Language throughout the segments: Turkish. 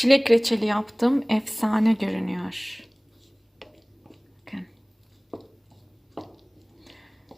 Çilek reçeli yaptım. Efsane görünüyor. Bakın.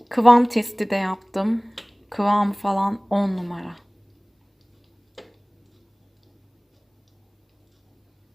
Kıvam testi de yaptım. Kıvam falan 10 numara.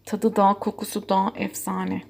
Tadı da kokusu da efsane.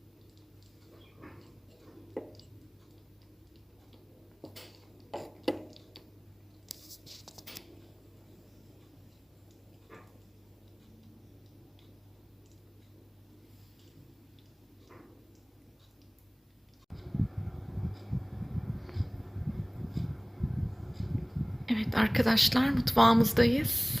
Evet arkadaşlar mutfağımızdayız.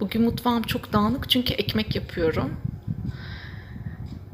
Bugün mutfağım çok dağınık çünkü ekmek yapıyorum.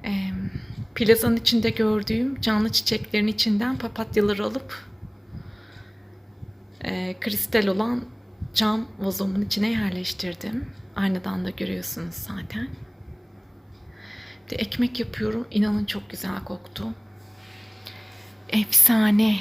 Ee, plazanın içinde gördüğüm canlı çiçeklerin içinden papatyaları alıp e, kristal olan cam vazomun içine yerleştirdim. Aynadan da görüyorsunuz zaten. De ekmek yapıyorum. İnanın çok güzel koktu. Efsane.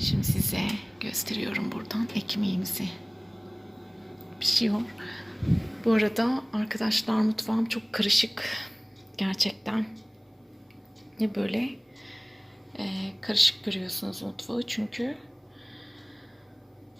Şimdi size gösteriyorum buradan ekmeğimizi. Pişiyor. Bu arada arkadaşlar mutfağım çok karışık. Gerçekten. Ne böyle e, karışık görüyorsunuz mutfağı çünkü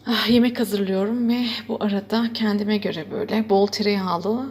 ah, yemek hazırlıyorum ve bu arada kendime göre böyle bol tereyağlı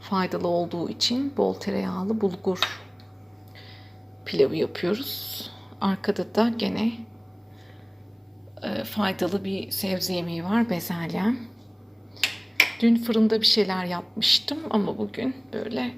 faydalı olduğu için bol tereyağlı bulgur pilavı yapıyoruz. Arkada da gene e, faydalı bir sebze yemeği var bezelye. Dün fırında bir şeyler yapmıştım ama bugün böyle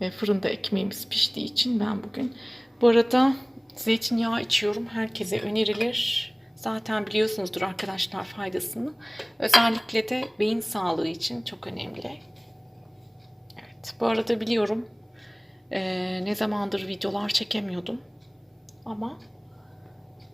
e, fırında ekmeğimiz piştiği için ben bugün bu arada zeytinyağı içiyorum. Herkese önerilir. Zaten biliyorsunuzdur arkadaşlar faydasını. Özellikle de beyin sağlığı için çok önemli. Evet, bu arada biliyorum e, ne zamandır videolar çekemiyordum. Ama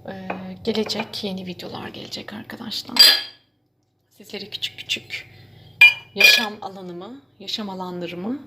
ee, gelecek yeni videolar gelecek arkadaşlar. Sizlere küçük küçük yaşam alanımı, yaşam alanlarımı,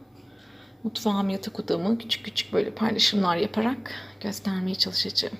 mutfağım, yatak odamı küçük küçük böyle paylaşımlar yaparak göstermeye çalışacağım.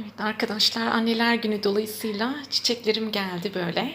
Evet arkadaşlar anneler günü dolayısıyla çiçeklerim geldi böyle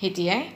hediye.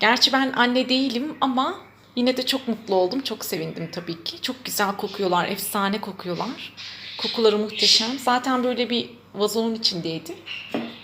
Gerçi ben anne değilim ama yine de çok mutlu oldum. Çok sevindim tabii ki. Çok güzel kokuyorlar, efsane kokuyorlar. Kokuları muhteşem. Zaten böyle bir vazonun içindeydi.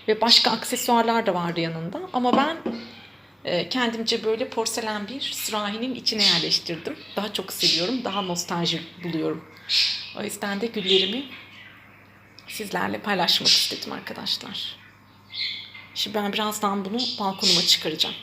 Ve başka aksesuarlar da vardı yanında. Ama ben e, kendimce böyle porselen bir sürahinin içine yerleştirdim. Daha çok seviyorum, daha nostalji buluyorum. O yüzden de güllerimi sizlerle paylaşmak istedim arkadaşlar. Şimdi ben birazdan bunu balkonuma çıkaracağım.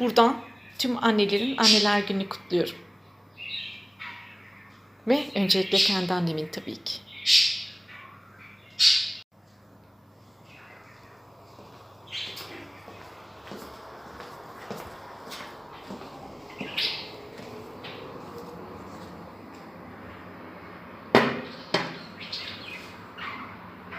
Buradan tüm annelerin anneler gününü kutluyorum. Ve öncelikle kendi annemin tabii ki.